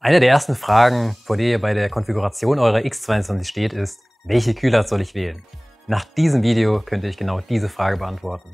Eine der ersten Fragen, vor der ihr bei der Konfiguration eurer X22 steht, ist, welche Kühlart soll ich wählen? Nach diesem Video könnte ich genau diese Frage beantworten.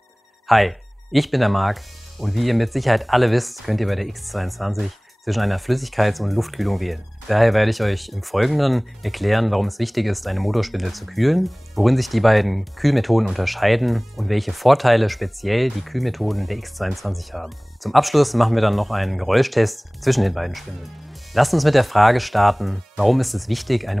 Hi, ich bin der Marc und wie ihr mit Sicherheit alle wisst, könnt ihr bei der X22 zwischen einer Flüssigkeits- und Luftkühlung wählen. Daher werde ich euch im Folgenden erklären, warum es wichtig ist, eine Motorspindel zu kühlen, worin sich die beiden Kühlmethoden unterscheiden und welche Vorteile speziell die Kühlmethoden der X22 haben. Zum Abschluss machen wir dann noch einen Geräuschtest zwischen den beiden Spindeln. Lasst uns mit der Frage starten, warum ist es wichtig, eine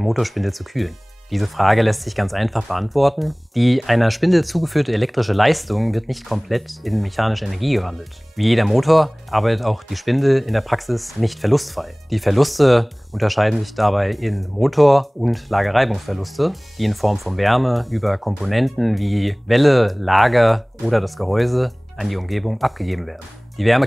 Motorspindel zu kühlen? Diese Frage lässt sich ganz einfach beantworten. Die einer Spindel zugeführte elektrische Leistung wird nicht komplett in mechanische Energie gewandelt. Wie jeder Motor arbeitet auch die Spindel in der Praxis nicht verlustfrei. Die Verluste unterscheiden sich dabei in Motor- und Lagerreibungsverluste, die in Form von Wärme über Komponenten wie Welle, Lager oder das Gehäuse an die Umgebung abgegeben werden. Die Wärme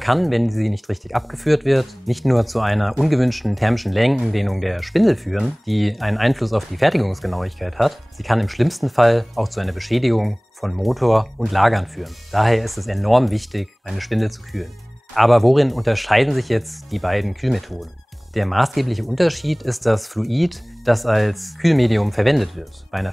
kann, wenn sie nicht richtig abgeführt wird, nicht nur zu einer ungewünschten thermischen Längendehnung der Spindel führen, die einen Einfluss auf die Fertigungsgenauigkeit hat, sie kann im schlimmsten Fall auch zu einer Beschädigung von Motor und Lagern führen. Daher ist es enorm wichtig, eine Spindel zu kühlen. Aber worin unterscheiden sich jetzt die beiden Kühlmethoden? Der maßgebliche Unterschied ist das Fluid, das als Kühlmedium verwendet wird. Bei einer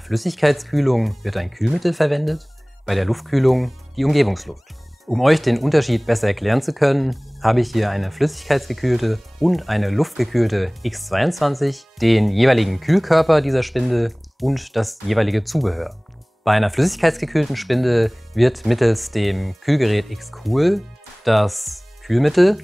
Flüssigkeitskühlung wird ein Kühlmittel verwendet, bei der Luftkühlung die Umgebungsluft. Um euch den Unterschied besser erklären zu können, habe ich hier eine flüssigkeitsgekühlte und eine luftgekühlte X22, den jeweiligen Kühlkörper dieser Spindel und das jeweilige Zubehör. Bei einer flüssigkeitsgekühlten Spindel wird mittels dem Kühlgerät X-Cool das Kühlmittel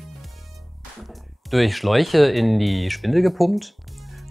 durch Schläuche in die Spindel gepumpt.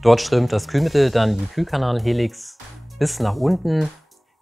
Dort strömt das Kühlmittel dann die Kühlkanalhelix bis nach unten,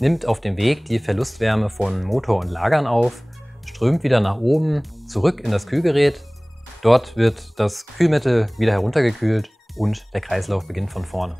nimmt auf dem Weg die Verlustwärme von Motor und Lagern auf strömt wieder nach oben zurück in das Kühlgerät. Dort wird das Kühlmittel wieder heruntergekühlt und der Kreislauf beginnt von vorne.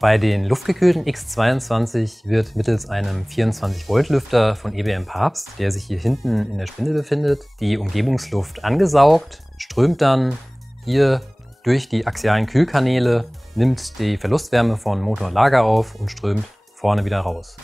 Bei den luftgekühlten X22 wird mittels einem 24-Volt-Lüfter von EBM Papst, der sich hier hinten in der Spindel befindet, die Umgebungsluft angesaugt, strömt dann hier durch die axialen Kühlkanäle, nimmt die Verlustwärme von Motor und Lager auf und strömt vorne wieder raus.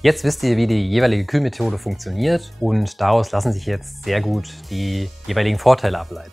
Jetzt wisst ihr, wie die jeweilige Kühlmethode funktioniert und daraus lassen sich jetzt sehr gut die jeweiligen Vorteile ableiten.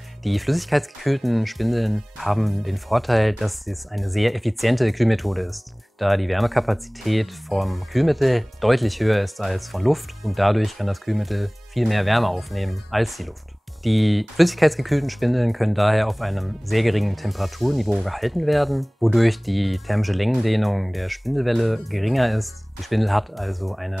Die flüssigkeitsgekühlten Spindeln haben den Vorteil, dass es eine sehr effiziente Kühlmethode ist, da die Wärmekapazität vom Kühlmittel deutlich höher ist als von Luft und dadurch kann das Kühlmittel viel mehr Wärme aufnehmen als die Luft. Die flüssigkeitsgekühlten Spindeln können daher auf einem sehr geringen Temperaturniveau gehalten werden, wodurch die thermische Längendehnung der Spindelwelle geringer ist. Die Spindel hat also eine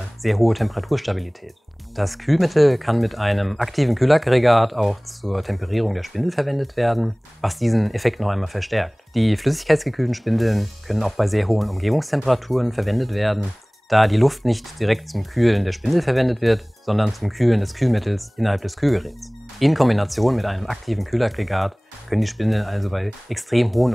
sehr hohe Temperaturstabilität. Das Kühlmittel kann mit einem aktiven Kühlaggregat auch zur Temperierung der Spindel verwendet werden, was diesen Effekt noch einmal verstärkt. Die flüssigkeitsgekühlten Spindeln können auch bei sehr hohen Umgebungstemperaturen verwendet werden, da die Luft nicht direkt zum Kühlen der Spindel verwendet wird, sondern zum Kühlen des Kühlmittels innerhalb des Kühlgeräts. In Kombination mit einem aktiven Kühlaggregat können die Spindeln also bei extrem hohen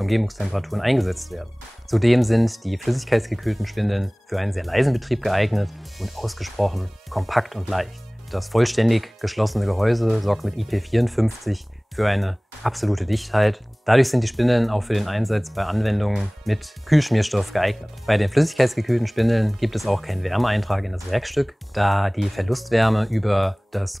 Umgebungstemperaturen eingesetzt werden. Zudem sind die flüssigkeitsgekühlten Spindeln für einen sehr leisen Betrieb geeignet und ausgesprochen kompakt und leicht. Das vollständig geschlossene Gehäuse sorgt mit IP54 für eine absolute Dichtheit Dadurch sind die Spindeln auch für den Einsatz bei Anwendungen mit Kühlschmierstoff geeignet. Bei den flüssigkeitsgekühlten Spindeln gibt es auch keinen Wärmeeintrag in das Werkstück, da die Verlustwärme über das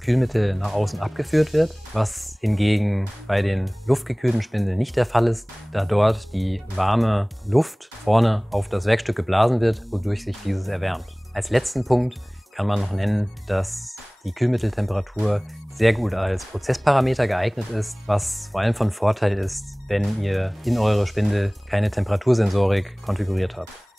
Kühlmittel nach außen abgeführt wird, was hingegen bei den luftgekühlten Spindeln nicht der Fall ist, da dort die warme Luft vorne auf das Werkstück geblasen wird, wodurch sich dieses erwärmt. Als letzten Punkt kann man noch nennen, dass die Kühlmitteltemperatur sehr gut als Prozessparameter geeignet ist, was vor allem von Vorteil ist, wenn ihr in eure Spindel keine Temperatursensorik konfiguriert habt.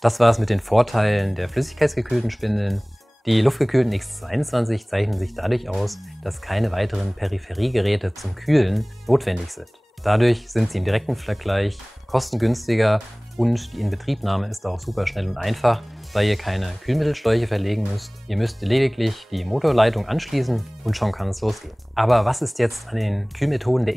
Das war es mit den Vorteilen der flüssigkeitsgekühlten Spindeln. Die luftgekühlten X22 zeichnen sich dadurch aus, dass keine weiteren Peripheriegeräte zum Kühlen notwendig sind. Dadurch sind sie im direkten Vergleich kostengünstiger und die Inbetriebnahme ist auch super schnell und einfach, da ihr keine Kühlmittelschläuche verlegen müsst. Ihr müsst lediglich die Motorleitung anschließen und schon kann es losgehen. Aber was ist jetzt an den Kühlmethoden der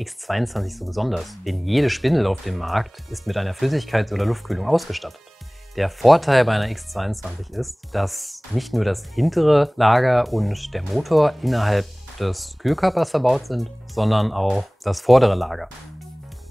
X22 so besonders? Denn jede Spindel auf dem Markt ist mit einer Flüssigkeits- oder Luftkühlung ausgestattet. Der Vorteil bei einer X22 ist, dass nicht nur das hintere Lager und der Motor innerhalb des Kühlkörpers verbaut sind, sondern auch das vordere Lager.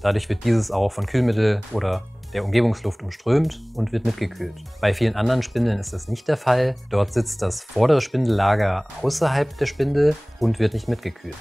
Dadurch wird dieses auch von Kühlmittel oder der Umgebungsluft umströmt und wird mitgekühlt. Bei vielen anderen Spindeln ist das nicht der Fall. Dort sitzt das vordere Spindellager außerhalb der Spindel und wird nicht mitgekühlt.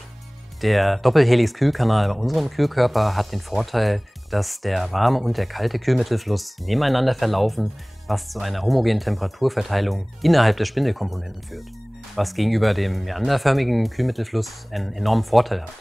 Der Doppelhelix-Kühlkanal bei unserem Kühlkörper hat den Vorteil, dass der warme und der kalte Kühlmittelfluss nebeneinander verlaufen, was zu einer homogenen Temperaturverteilung innerhalb der Spindelkomponenten führt, was gegenüber dem meanderförmigen Kühlmittelfluss einen enormen Vorteil hat.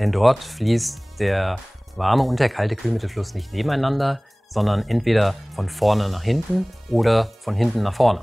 Denn dort fließt der warme und der kalte Kühlmittelfluss nicht nebeneinander, sondern entweder von vorne nach hinten oder von hinten nach vorne.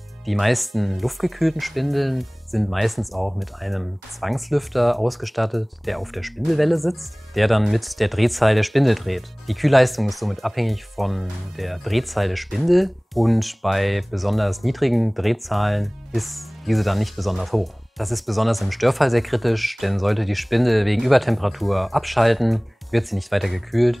Die meisten luftgekühlten Spindeln sind meistens auch mit einem Zwangslüfter ausgestattet, der auf der Spindelwelle sitzt, der dann mit der Drehzahl der Spindel dreht. Die Kühlleistung ist somit abhängig von der Drehzahl der Spindel und bei besonders niedrigen Drehzahlen ist diese dann nicht besonders hoch. Das ist besonders im Störfall sehr kritisch, denn sollte die Spindel wegen Übertemperatur abschalten, wird sie nicht weiter gekühlt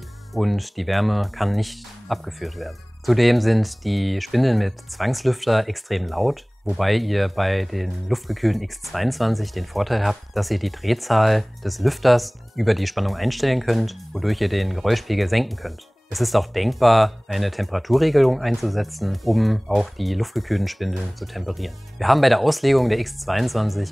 und die Wärme kann nicht abgeführt werden. Zudem sind die Spindeln mit Zwangslüfter extrem laut, wobei ihr bei den luftgekühlten X22 den Vorteil habt, dass ihr die Drehzahl des Lüfters über die Spannung einstellen könnt, wodurch ihr den Geräuschpegel senken könnt. Es ist auch denkbar, eine Temperaturregelung einzusetzen, um auch die luftgekühlten Spindeln zu temperieren. Wir haben bei der Auslegung der X22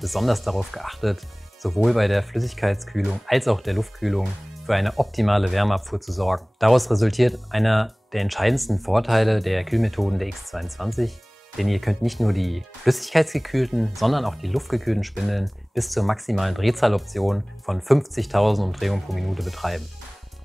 besonders darauf geachtet, sowohl bei der Flüssigkeitskühlung als auch der Luftkühlung für eine optimale Wärmeabfuhr zu sorgen. Daraus resultiert einer der entscheidendsten Vorteile der Kühlmethoden der X22, denn ihr könnt nicht nur die flüssigkeitsgekühlten, sondern auch die luftgekühlten Spindeln bis zur maximalen Drehzahloption von 50.000 Umdrehungen pro Minute betreiben.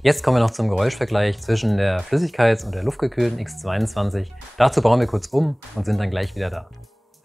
Jetzt kommen wir noch zum Geräuschvergleich zwischen der Flüssigkeits- und der luftgekühlten X22. Dazu bauen wir kurz um und sind dann gleich wieder da.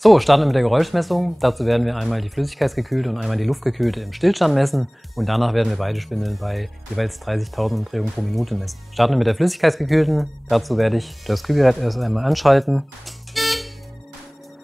So, starten wir mit der Geräuschmessung. Dazu werden wir einmal die flüssigkeitsgekühlte und einmal die luftgekühlte im Stillstand messen und danach werden wir beide Spindeln bei jeweils 30.000 Umdrehungen pro Minute messen. Starten wir mit der flüssigkeitsgekühlten. Dazu werde ich das Kühlgerät erst einmal anschalten.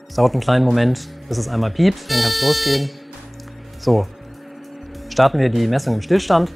Es dauert einen kleinen Moment, bis es einmal piept, dann kann es losgehen. So, starten wir die Messung im Stillstand.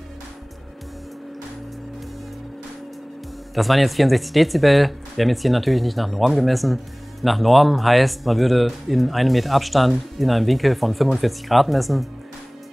Das waren jetzt 64 Dezibel. Wir haben jetzt hier natürlich nicht nach Norm gemessen. Nach Norm heißt, man würde in einem Meter Abstand in einem Winkel von 45 Grad messen.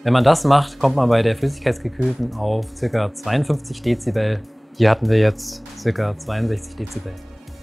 Wenn man das macht, kommt man bei der Flüssigkeitsgekühlten auf ca. 52 Dezibel. Hier hatten wir jetzt ca. 62 Dezibel.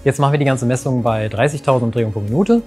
Jetzt machen wir die ganze Messung bei 30.000 Umdrehungen pro Minute.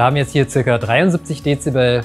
Da haben wir jetzt hier ca. 73 Dezibel.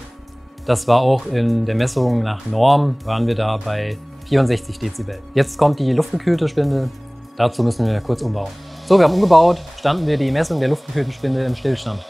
Das war auch in der Messung nach Norm, waren wir da bei 64 Dezibel. Jetzt kommt die luftgekühlte Spindel. Dazu müssen wir kurz umbauen. So, wir haben umgebaut, standen wir die Messung der luftgekühlten Spindel im Stillstand.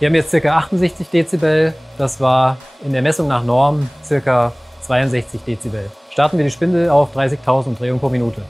Wir haben jetzt ca. 68 Dezibel. Das war in der Messung nach Norm ca. 62 Dezibel. Starten wir die Spindel auf 30.000 Umdrehungen pro Minute.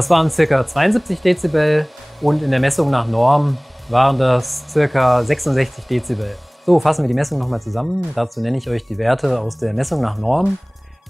Das waren ca. 72 Dezibel und in der Messung nach Norm waren das ca. 66 Dezibel. So, fassen wir die Messung nochmal zusammen. Dazu nenne ich euch die Werte aus der Messung nach Norm.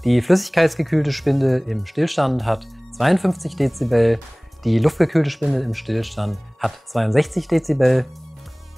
Die flüssigkeitsgekühlte Spindel im Stillstand hat 52 Dezibel, die luftgekühlte Spindel im Stillstand hat 62 Dezibel,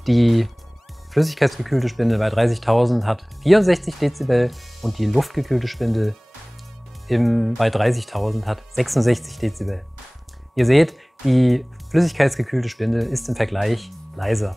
die flüssigkeitsgekühlte Spindel bei 30.000 hat 64 Dezibel und die luftgekühlte Spindel im, bei 30.000 hat 66 Dezibel. Ihr seht, die flüssigkeitsgekühlte Spindel ist im Vergleich leiser.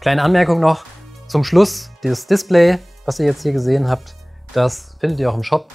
Kleine Anmerkung noch zum Schluss, dieses Display, was ihr jetzt hier gesehen habt, das findet ihr auch im Shop.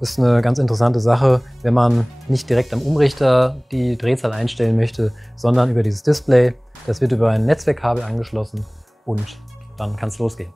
Ist eine ganz interessante Sache, wenn man nicht direkt am Umrichter die Drehzahl einstellen möchte, sondern über dieses Display. Das wird über ein Netzwerkkabel angeschlossen und dann kann es losgehen.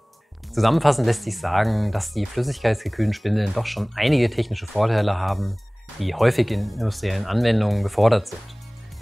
Zusammenfassend lässt sich sagen, dass die flüssigkeitsgekühlten Spindeln doch schon einige technische Vorteile haben, die häufig in industriellen Anwendungen gefordert sind.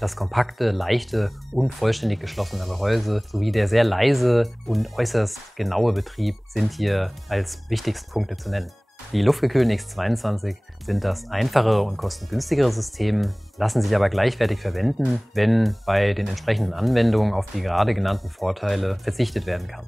Das kompakte, leichte und vollständig geschlossene Gehäuse sowie der sehr leise und äußerst genaue Betrieb sind hier als wichtigste Punkte zu nennen. Die luftgekühlten X22 sind das einfachere und kostengünstigere System, lassen sich aber gleichwertig verwenden, wenn bei den entsprechenden Anwendungen auf die gerade genannten Vorteile verzichtet werden kann.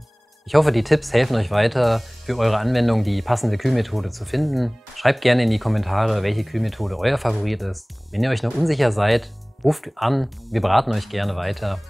Ich hoffe, die Tipps helfen euch weiter, für eure Anwendung die passende Kühlmethode zu finden. Schreibt gerne in die Kommentare, welche Kühlmethode euer Favorit ist. Wenn ihr euch noch unsicher seid, ruft an, wir beraten euch gerne weiter.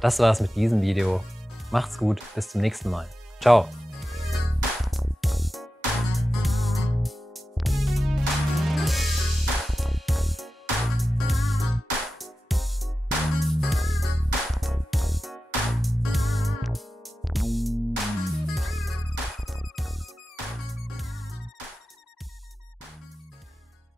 Das war's mit diesem Video. Macht's gut, bis zum nächsten Mal. Ciao.